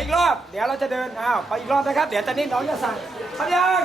อีกรอบ เดี๋ยวเราจะเดิน อ้าวไปอีกรอบนะครับ เดี๋ยวตอนนี้น้องจะสั่งพร้อมยัง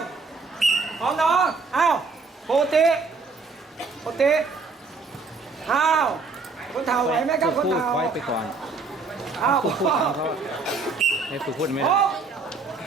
พร้อมน้อง อ้าวโปติโปติอ้าว คนเฒ่าไหวไหมครับคนพูดเฒ่าไว้ไปก่อนอ้าวพูดพูดตามเขาให้ฝึกพูดไหมพร้อม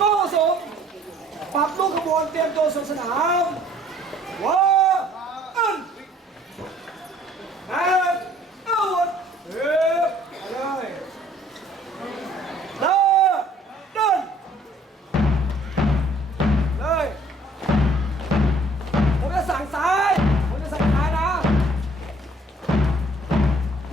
ก็สมปรับลูกขบวนเตรียมตัวสู่สนามว้าอั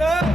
เลย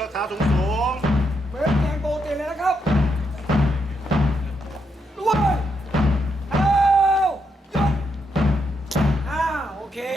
ยกเท้าสูงยกเท้าสูงสูง เหมือนแกงโปรตีนเลยนะครับ